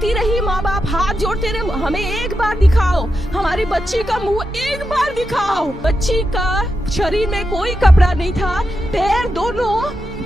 चिल्लाती रही माँ बाप हाथ जोड़ते रहे हमें एक बार दिखाओ। हमारी बच्ची का मुँह एक बार दिखाओ। बच्ची का शरीर में कोई कपड़ा नहीं था, पैर दोनों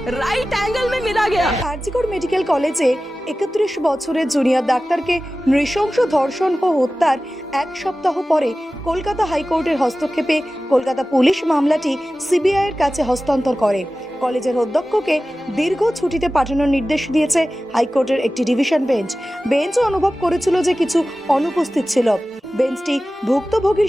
রাইট অ্যাঙ্গেল মে মিলা গেয়া কার্যকর মেডিকেল কলেজে একত্রিশ বছরের জুনিয়র ডাক্তারকে নৃশংস ধর্ষণ ও হত্যার এক সপ্তাহ পরে কলকাতা হাইকোর্টের হস্তক্ষেপে কলকাতা পুলিশ মামলাটি সিবিআইয়ের কাছে হস্তান্তর করে। কলেজের অধ্যক্ষকে দীর্ঘ ছুটিতে পাঠানোর নির্দেশ দিয়েছে হাইকোর্টের একটি ডিভিশন বেঞ্চ। বেঞ্চও অনুভব করেছিল যে কিছু অনুপস্থিত ছিল। বেঞ্চটি ভুক্তভোগীর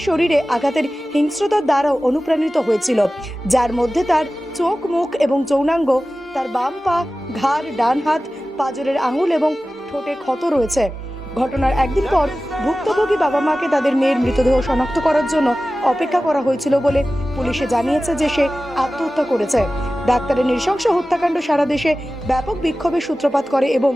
শরীরে আঘাতের হিংস্রতার দ্বারাও অনুপ্রাণিত হয়েছিল। যার মধ্যে তার চোখ, মুখ এবং যৌনাঙ্গ, তার বাম পা, ঘাড়, ডান হাত, পাজরের আঙুল এবং ঠোঁটে ক্ষত রয়েছে। ঘটনার একদিন পর ভুক্তভোগী বাবা মাকে তাদের মেয়ের মৃতদেহ শনাক্ত করার জন্য অপেক্ষা করা হয়েছিল বলে পুলিশে জানিয়েছে যে সে আত্মহত্যা করেছে। ডাক্তারের নৃশংস হত্যাকাণ্ড সারা দেশে ব্যাপক বিক্ষোভের সূত্রপাত করে এবং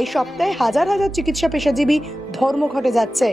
এই সপ্তাহে হাজার হাজার চিকিৎসা পেশাজীবী ধর্মঘটে যাচ্ছে।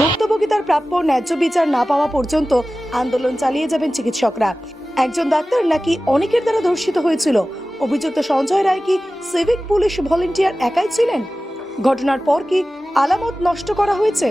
ভুক্তভোগী তার প্রাপ্য ন্যায্য বিচার না পাওয়া পর্যন্ত আন্দোলন চালিয়ে যাবেন চিকিৎসকরা। একজন ডাক্তার নাকি অনেকের দ্বারা ধর্ষিত হয়েছিল? অভিযুক্ত সঞ্জয় রায় কি সিভিক পুলিশ ভলেন্টিয়ার একাই ছিলেন? ঘটনার পর কি আলামত নষ্ট করা হয়েছে?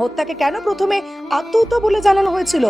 হত্যাকে কেন প্রথমে আত্মহত্যা বলে জানানো হয়েছিল?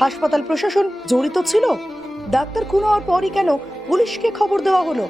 হাসপাতাল প্রশাসন জড়িত ছিল? ডাক্তার খুন হওয়ার পরই কেন পুলিশকে খবর দেওয়া হলো?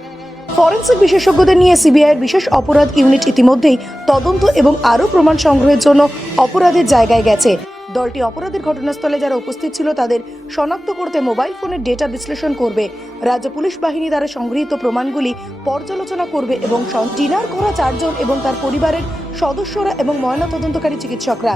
ফরেন্সিক বিশেষজ্ঞদের নিয়ে সিবিআই এর বিশেষ অপরাধ ইউনিট ইতিমধ্যেই তদন্ত এবং আরও প্রমাণ সংগ্রহের জন্য অপরাধের জায়গায় গেছে। দলটি অপরাধের ঘটনাস্থলে যারা উপস্থিত ছিল তাদের শনাক্ত করতে মোবাইল ফোনের ডেটা বিশ্লেষণ করবে। রাজ্য পুলিশ বাহিনী দ্বারা সংগৃহীত প্রমাণগুলি পর্যালোচনা করবে এবং ডিনার করা চারজন এবং তার পরিবারের সদস্যরা এবং ময়নাতদন্তকারী চিকিৎসকরা।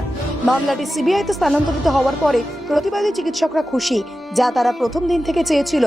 মামলাটি সিবিআইতে স্থানান্তরিত হওয়ার পরে প্রতিবাদী চিকিৎসকরা খুশি, যা তারা প্রথম দিন থেকে চেয়েছিল।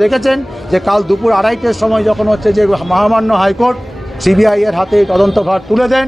দেখেছেন যে কাল দুপুর আড়াইটের সময় যখন হচ্ছে যে মহামান্য হাইকোর্ট সিবিআই এর হাতে তদন্তভার তুলে দেন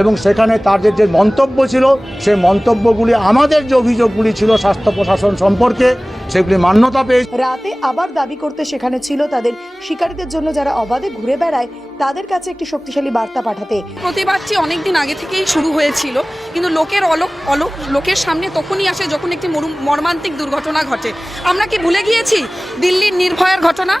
এবং সেখানে তাদের যে মন্তব্য ছিল, সেই মন্তব্যগুলি আমাদের যে অভিযোগগুলি ছিল স্বাস্থ্য প্রশাসন সম্পর্কে, সেগুলি মান্যতা পেয়ে রাতে আবার দাবি করতে সেখানে ছিল তাদের শিকারীদের জন্য যারা অবাধে ঘুরে বেড়ায় তাদের কাছে একটি শক্তিশালী বার্তা পাঠাতে। প্রতিবাদটি অনেক দিন আগে থেকেই শুরু হয়েছিল, কিন্তু লোকের অলোক অলোক লোকের সামনে তখনই আসে যখন একটি মরু- মর্মান্তিক দুর্ঘটনা ঘটে। আমরা কি ভুলে গিয়েছি দিল্লির নির্ভয়ার ঘটনা?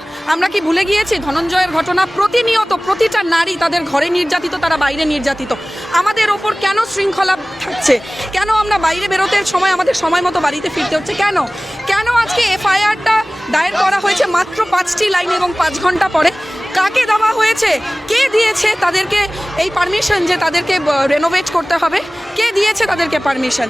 আমরা কি ভুলে গিয়েছি ধনঞ্জয়ের ঘটনা? প্রতিনিয়ত প্রতিটা নারী তাদের ঘরে নির্যাতিত, তারা বাইরে নির্যাতিত। আমাদের ওপর কেন শৃঙ্খলা থাকছে? কেন আমরা বাইরে বেরোতে সময় আমাদের সময় মতো বাড়িতে ফিরতে হচ্ছে? কেন? কেন আজকে এফআইআরটা দায়ের করা হয়েছে মাত্র পাঁচটি লাইন এবং পাঁচ ঘণ্টা পরে? কাকে দেওয়া হয়েছে? কে দিয়েছে তাদেরকে এই পারমিশন যে তাদেরকে রেনোভেট করতে হবে? কে দিয়েছে তাদেরকে পারমিশন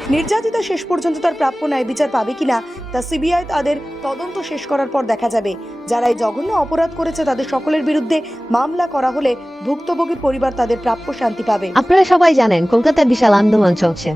নির্যাতিতা শেষ পর্যন্ত তার প্রাপ্য ন্যায় বিচার পাবে কিনা তা সিবিআই তাদের তদন্ত শেষ করার পর দেখা যাবে। যারা এই জঘন্য অপরাধ করেছে তাদের সকলের বিরুদ্ধে মামলা করা হলে ভুক্তভোগীর পরিবার তাদের প্রাপ্য শান্তি পাবে। আপনারা সবাই জানেন কলকাতায় বিশাল আন্দোলন চলছে।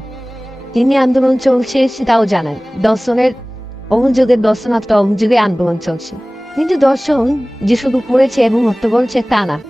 তিনি আন্দোলন চলছে সেটাও জানেন। দর্শনের অভিযোগের দর্শনার্থ অভিযোগে আন্দোলন চলছে। কিন্তু দর্শন যে শুধু করেছে এবং হত্যা করেছে তা না।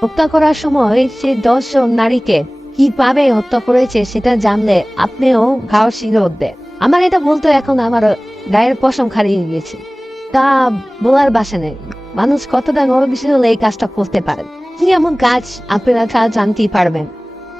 হত্যা করার সময় সে দর্শন নারীকে কীভাবে হত্যা করেছে সেটা জানলে আপনিও ঘাও শিখে উঠবে। আমার এটা বলতে এখন আমার গায়ের পশম খারিয়ে গিয়েছে। তা বলার বাসা নেই। মানুষ কতটা নরবিষয় হলে এই কাজটা করতে পারেন কি এমন কাজ আপনারা তা জানতেই পারবেন।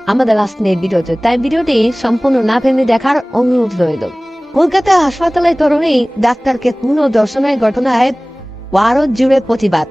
আমাদের আজকের ভিডিওতে। তাই ভিডিওটি সম্পূর্ণ না ফেলে দেখার অনুরোধ রইল। কলকাতা হাসপাতালে তরুণী ডাক্তারকে পূর্ণ দর্শনের ঘটনায় ভারত জুড়ে প্রতিবাদ।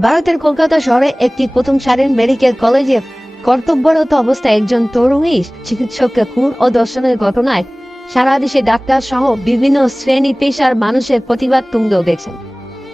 ভারতের কলকাতা শহরে একটি প্রথম সারির মেডিকেল কলেজে কর্তব্যরত অবস্থায় একজন তরুণী চিকিৎসককে খুন ও দর্শনের ঘটনায় সারা দেশে ডাক্তার সহ বিভিন্ন শ্রেণি পেশার মানুষের প্রতিবাদ তুঙ্গ দেখছেন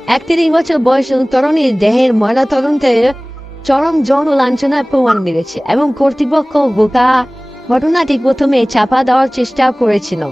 একত্রিশ বছর বয়সী তরুণীর দেহের ময়নাতদন্তে চরম যৌন লাঞ্ছনার প্রমাণ মিলেছে এবং কর্তৃপক্ষ গোটা ঘটনাটি প্রথমে চাপা দেওয়ার চেষ্টা করেছিল।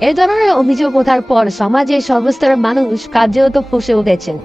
এ ধরনের অভিযোগ ওঠার পর সমাজের সর্বস্তরের মানুষ কার্যত ফুসে উঠেছেন।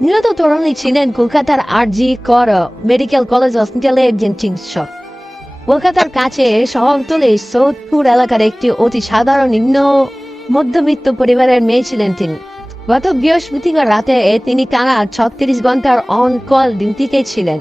নিহত তরুণী ছিলেন কলকাতার আর জি কর মেডিকেল কলেজ হসপিটালে একজন চিকিৎসক কলকাতার কাছে শহরতলি সৌদপুর এলাকার একটি অতি সাধারণ নিম্ন মধ্যবিত্ত পরিবারের মেয়ে ছিলেন তিনি। গত বৃহস্পতিবার রাতে তিনি টানা ছত্রিশ ঘণ্টার অন কল ডিউটিতে ছিলেন।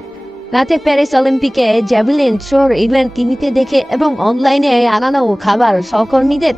রাতে প্যারিস অলিম্পিকে জ্যাভলিন থ্রোর ইভেন্ট টিভিতে দেখে এবং অনলাইনে আনানো খাবার সহকর্মীদের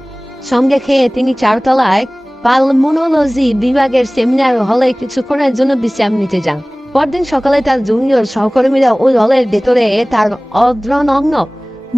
সঙ্গে খেয়ে তিনি চারতলায় পালমোনোলজি বিভাগের সেমিনার হলে কিছুক্ষণের জন্য বিশ্রাম নিতে যান। পরদিন সকালে তার জুনিয়র সহকর্মীরা ওই হলের ভেতরে তার অদ্রনগ্ন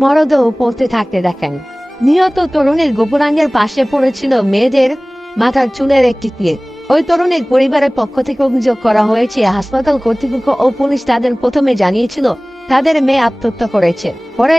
মরদেহ পড়তে থাকতে দেখেন। নিহত তরুণীর গোপনাঙ্গের পাশে পড়েছিল মেয়েদের মাথার চুলের একটি ক্লিপ ওই তরুণীর পরিবারের পক্ষ থেকে অভিযোগ করা হয়েছে, হাসপাতাল কর্তৃপক্ষ ও পুলিশ তাদের প্রথমে জানিয়েছিল, তাদের মেয়ে আত্মহত্যা করেছে। পরে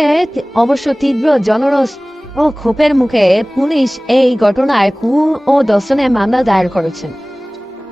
অবশ্য তীব্র জনরোষ ও ক্ষোভের মুখে পুলিশ এই ঘটনায় খুন ও দর্শনের মামলা দায়ের করেছেন।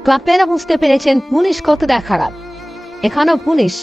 ক্লাবেরা বুঝতে পেরেছেন পুলিশ কতটা খারাপ। এখানেও পুলিশ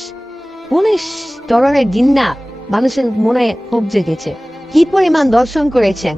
পুলিশ ধরনের গিন্না মানুষের মনে ক্ষোভ জেগেছে। কি পরিমাণ দর্শন করেছেন,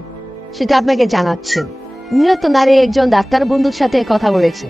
সেটা আপনাকে জানাচ্ছেন নিহত নারী একজন ডাক্তার বন্ধুর সাথে কথা বলেছে।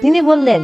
তিনি বললেন,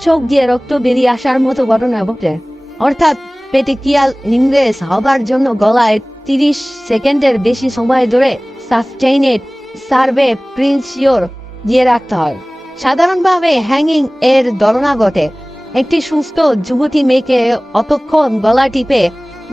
চোখ দিয়ে রক্ত বেরিয়ে আসার মতো ঘটনা ঘটে। অর্থাৎ পেটিকিয়াল ইংরেজ হবার জন্য গলায় তিরিশ সেকেন্ডের বেশি সময় ধরে সাস্টেইনেড সার্ভে প্রিন্সিওর দিয়ে রাখতে হয়। সাধারণভাবে হ্যাঙ্গিং এর দরনা ঘটে। একটি সুস্থ যুবতী মেয়েকে অতক্ষণ গলা টিপে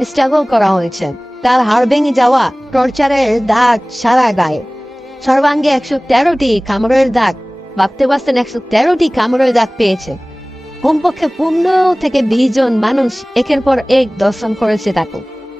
স্ট্রাগল করা হয়েছে। তার হাড় ভেঙে যাওয়া টর্চারের দাগ সারা গায়ে। সর্বাঙ্গে একশো তেরোটি কামড়ের দাগ, ভাবতে পারছেন একশো তেরোটি কামড়ের দাগ পেয়েছে। কমপক্ষে পনেরো থেকে বিশ জন মানুষ একের পর এক দর্শন করেছে তাকে।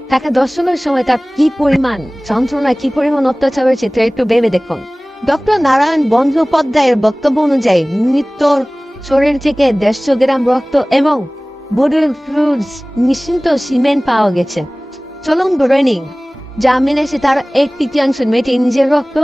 তাকে দর্শনের সময় তার কি পরিমাণ যন্ত্রণা, কি পরিমাণ অত্যাচার হয়েছে তা একটু ভেবে দেখুন। ডক্টর নারায়ণ বন্দ্যোপাধ্যায়ের বক্তব্য অনুযায়ী মৃত্যুর শরীর থেকে দেড়শো গ্রাম রক্ত এবং বডির ফ্লুইডস নিশ্চিন্ত সিমেন্ট পাওয়া গেছে। চলুন ধরে যা মিলেছে তার এক তৃতীয়াংশ মেয়েটি নিজের রক্ত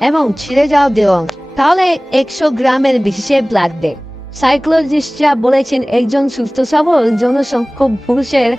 এবং ছিঁড়ে যাওয়া দেওয়া তাহলে একশো গ্রামের হিসেব লাগবে। সাইকোলজিস্টরা বলেছেন, একজন সুস্থ সবল জনসংখ্যক পুরুষের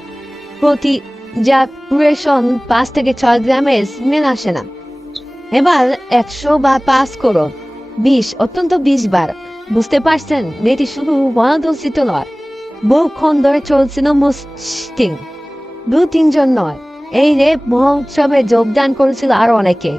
প্রতি যা পুরেশন পাঁচ থেকে ছয় গ্রামের সিমেন্ট আসে না। এবার একশো বা পাঁচ করো। বিশ, অত্যন্ত বিশ বার। বুঝতে পারছেন? মেয়েটি শুধু মহাদর্শিত নয়, বহুক্ষণ ধরে চলছিল মুস্টিং দু, তিনজন নয়। এই রেপ মহোৎসবে যোগদান করেছিল আরও অনেকে।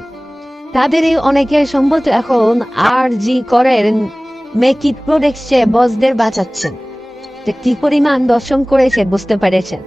তাদেরই অনেকের সম্ভবত এখন আর জি করেন মেকিট প্রোডেক্টসে বসদের বাঁচাচ্ছেন। কি পরিমাণ দর্শন করেছে বুঝতে পেরেছেন?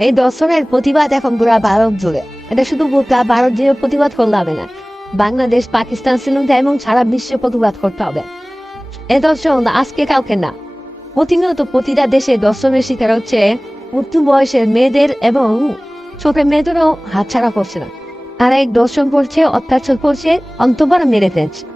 এই দর্শনের প্রতিবাদ এখন পুরা ভারত জুড়ে। এটা শুধু গোটা ভারত জুড়ে প্রতিবাদ করলে হবে না। বাংলাদেশ, পাকিস্তান, শ্রীলঙ্কা এবং সারা বিশ্বে প্রতিবাদ করতে হবে। এ দর্শন আজকে কাউকে না। প্রতিনিয়ত প্রতিটা দেশে দর্শনের শিকার হচ্ছে উচ্চ বয়সের মেয়েদের এবং ছোট মেয়েদেরও হাতছাড়া করছে না। তারা এক দর্শন করছে অত্যাচার করছে অন্তবার মেরে ফেলছে।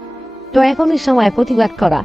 তো এখনই সময় প্রতিবাদ করা।